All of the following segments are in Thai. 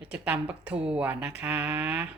เราจะตำบักถั่วนะคะ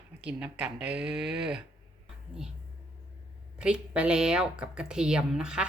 มากินน้ำกันเด้อ นี่พริกไปแล้วกับกระเทียมนะคะ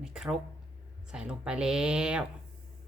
ในครกใส่ลงไปแล้ว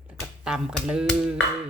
แล้วก็ตำกันเลย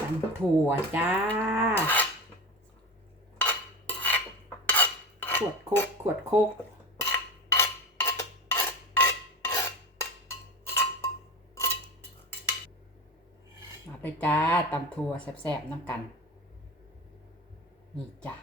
ตำถั่วจ้า ขวดโคกขวดโคก เลยจ้าตำถั่วแซ่บๆน้ำกัน นี่จ้ะ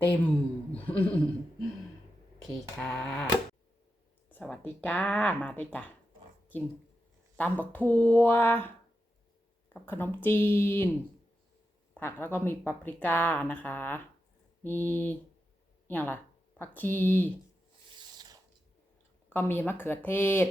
เต็มๆโอเคค่ะ สวัสดีจ้า มาได้จ้ะกินตำบักทั่วกับขนมจีน ผักแล้วก็มีปาปริก้านะคะ มีอย่างล่ะผักชีก็มีมะเขือเทศ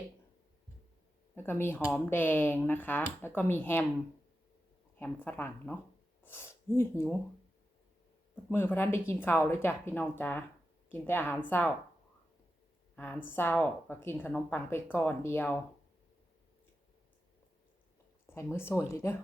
แล้วก็มีหอมแดงนะคะ แล้วก็มีแฮม มฝรั่งเนาะหิวมือพระท่านได้กินข้าวเลยจ้ะพี่น้องจ้ากินแต่อาหารเศร้า อาหารเศร้าก็กินขนมปังไปก่อนเดียว ใส่มือสวยเลยเด้อ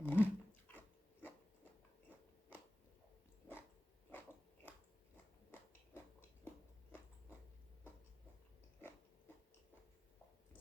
อืม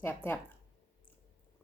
ซ่บแซ่บ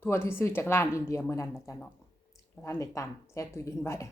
ทัวที่ซื้อจากร้านอินเดียเมื่อนั้นนะจ๊ะเนาะร้านได้ตำแซ่บตู้เย็นไว้ ก็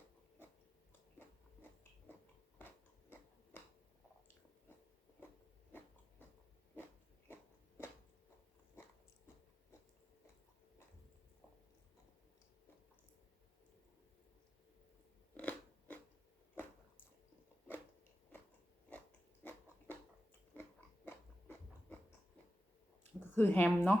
คือแฮมเนาะ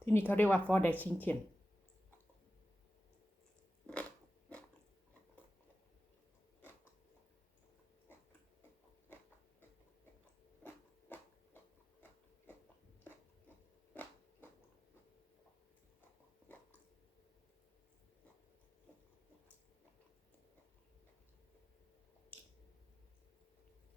ที่นี่เขาเรียกว่า for d a c h i n g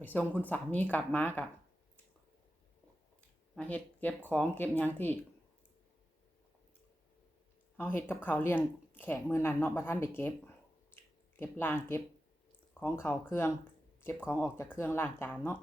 ไปส่งคุณสามีกลับมากะมาเฮ็ดเก็บของเก็บยังที่เอาเฮ็ดกับเขาเลี้ยงแขกมือนั้นเนาะบ่ทันได้เก็บ เก็บล้างเก็บของเขาเครื่อง เก็บของออกจากเครื่องล้างจานเนาะ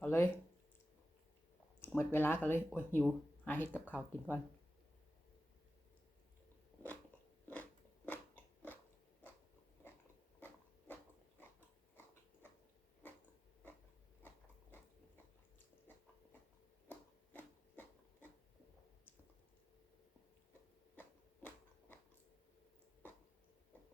ก็เลยหมดเวลาก็เลยโอ้ยหิว หาเฮ็ดกับเขากินก่อน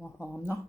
หัวหอมเนาะ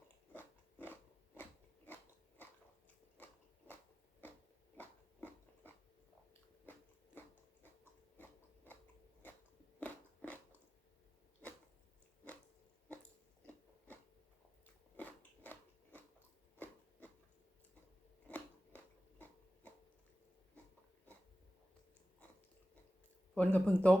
ฝนกับพึ่งตก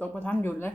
ตกประทั่งหยุดเลย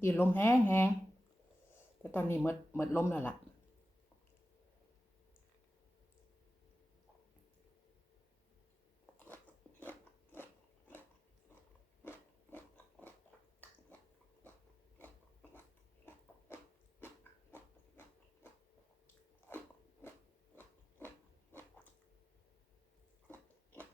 กี้ลมแห้งแห้งแต่ตอนนี้หมดหมดลมแล้วล่ะ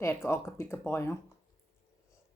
แดดก็ออกกระปิดกระปอยเนาะ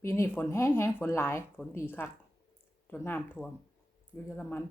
ปีนี้ฝนแห้งแห้งฝนหลายฝนดีคักจนน้ำท่วมอยู่เยอรมัน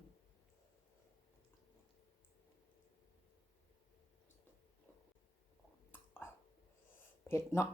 เผ็ดเนาะ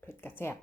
เผ็ดกระแซบ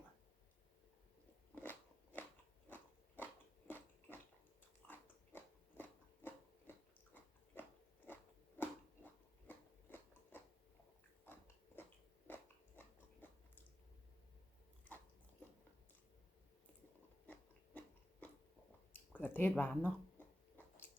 เขือเทศหวานเนาะ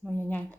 น้อยใหญ่ๆ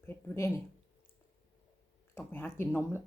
เผ็ดดูเด้นี่ต้องไปหากินนมแล้ว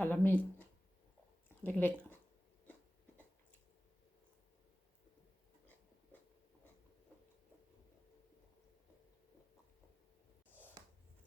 ซาลามิเล็กๆ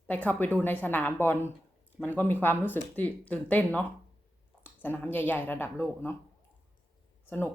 แต่เข้าไปดูในสนามบอลมันก็มีความรู้สึกที่ตื่นเต้นเนาะสนามใหญ่ ๆ ระดับโลกเนาะสนุก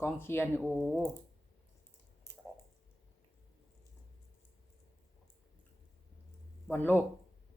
กองเชียร์นี่โอ้บอลโลก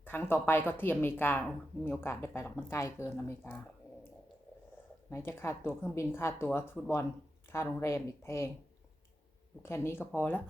ครั้งต่อไปก็ที่อเมริกาไม่มีโอกาสได้ไปหรอกมันไกลเกินอเมริกา ไหนจะค่าตั๋วเครื่องบินค่าตั๋วฟุตบอล ค่าโรงแรมอีกแพงแค่นี้ก็พอแล้ว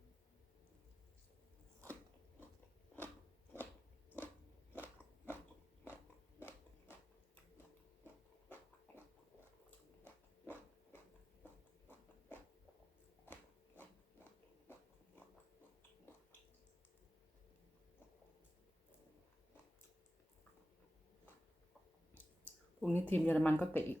พรุ่งนี้ทีมเยอรมันก็เตะอีก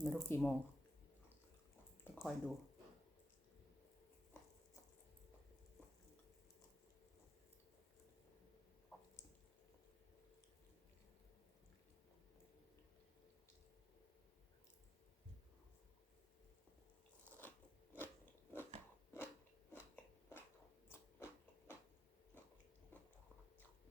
ไม่รู้กี่โมงต้องคอยดู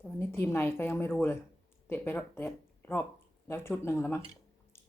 แต่วันนี้ทีมไหนก็ยังไม่รู้เลย เตะไปรอบเตะรอบแล้วชุดหนึ่งแล้วมั้ง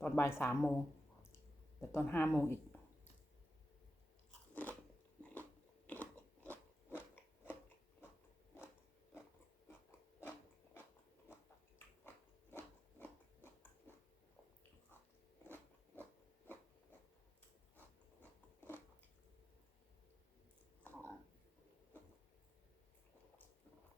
ตอนบ่ายสามโมงแต่ตอนห้าโมงอีก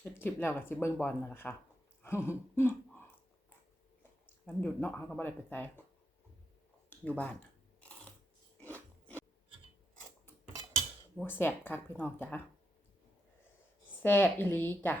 เฮ็ดคลิปแล้วกับสิเบิ้งบอลนั่นแหละค่ะวันหยุดเนาะเขาก็บ่ได้ไปใส่อยู่บ้านโอ้แสบคักพี่น้องจ้ะแสบอีหลีจ้ะ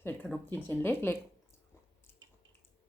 เสร็จขนมจีนเส้นเล็กๆ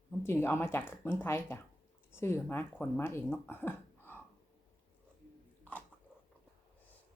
นมจีนก็เอามาจากเมืองไทยจ้ะซื้อมาคนมาเองเนาะ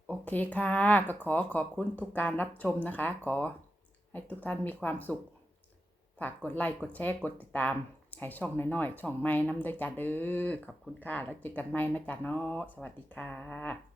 โอเคค่ะ ก็ขอขอบคุณทุกการรับชมนะคะ ขอให้ทุกท่านมีความสุข ฝากกดไลค์กดแชร์กดติดตามให้ช่องน้อยๆช่องใหม่น้ำด้วยจ้าเด้อขอบคุณค่ะ แล้วเจอกันใหม่นะจ๊ะเนาะสวัสดีค่ะ